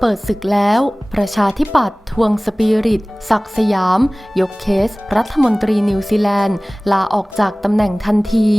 เปิดศึกแล้ว ประชาธิปัตย์ทวงสปิริต ศักสยาม ยกเคส รัฐมนตรีนิวซีแลนด์ ลาออกจากตำแหน่งทันที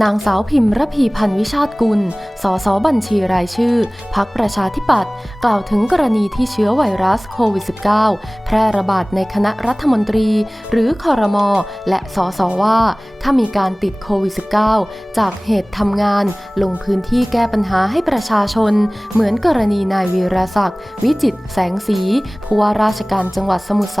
นางสาวพิมพ์ระพีพันธ์วิชาติกุล สสบัญชีรายชื่อ พักประชาธิปัตย์กล่าวถึงกรณีที่เชื้อไวรัสโควิด -19 แพร่ระบาดในคณะรัฐมนตรี หรือคอรมอและสสว่า ถ้ามีการติดโควิด -19 จากเหตุทำงาน ลงพื้นที่แก้ปัญหาให้ประชาชน เหมือนกรณีนายวีรศักดิ์วิจิตแสงสี ผู้ว่าราชการจังหวัดสมุทรส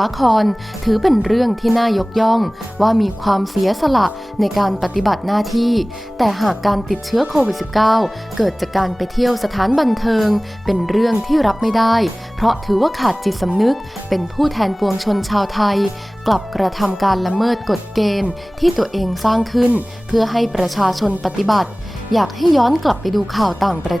าคร ถือเป็นเรื่องที่น่ายกย่อง ว่ามีความเสียสละในการปฏิบัติหน้าที่ แต่หากการติดเชื้อโควิด -19 เกิดจากการไปเที่ยวสถานบันเทิง เป็นเรื่องที่รับไม่ได้เราะถือว่าขาดจิตสำนึก เป็นผู้แทนปวงชนชาวไทย กลับกระทำการละเมิดกฎเกณฑ์ ที่ตัวเองสร้างขึ้น เพื่อให้ประชาชนปฏิบัติ อยากให้ย้อนกลับไปดูข่าวต่างประ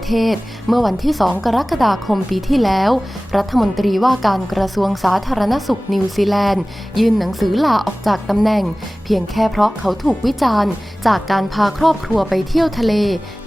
เทศ เมื่อวันที่ 2 กรกฎาคมปีที่แล้ว รัฐมนตรีว่าการกระทรวงสาธารณสุขนิวซีแลนด์ ยื่นหนังสือลาออกจากตำแหน่ง เพียงแค่เพราะเขาถูกวิจารณ์ จากการพาครอบครัวไปเที่ยวทะเล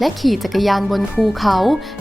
และขี่จักรยานบนภูเขา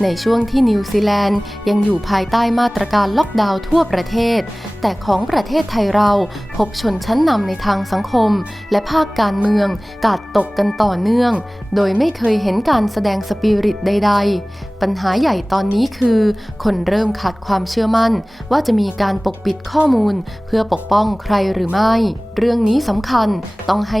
ในช่วงที่นิวซีแลนด์ยังอยู่ภายใต้มาตรการล็อกดาวน์ทั่วประเทศ แต่ของประเทศไทยเราพบชนชั้นนำในทางสังคม และภาคการเมืองกาดตกกันต่อเนื่อง โดยไม่เคยเห็นการแสดงสปิริตใด ๆ ปัญหาใหญ่ตอนนี้คือ คนเริ่มขาดความเชื่อมั่น ว่าจะมีการปกปิดข้อมูล เพื่อปกป้องใครหรือไม่ เรื่องนี้สำคัญต้องให้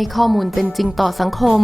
ข้อมูลเป็นจริงต่อสังคม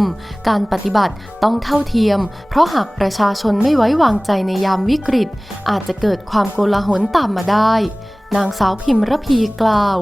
การปฏิบัติต้องเท่าเทียม เพราะหากประชาชนไม่ไว้วางใจในยามวิกฤต อาจจะเกิดความโกลาหลตามมาได้ นางสาวพิมระพีกล่าว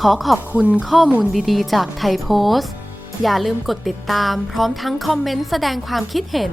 ขอขอบคุณข้อมูลดีๆ จากไทยโพสต์ อย่าลืมกดติดตามพร้อมทั้งคอมเมนต์แสดงความคิดเห็น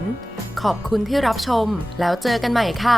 ขอบคุณที่รับชมแล้วเจอกันใหม่ค่ะ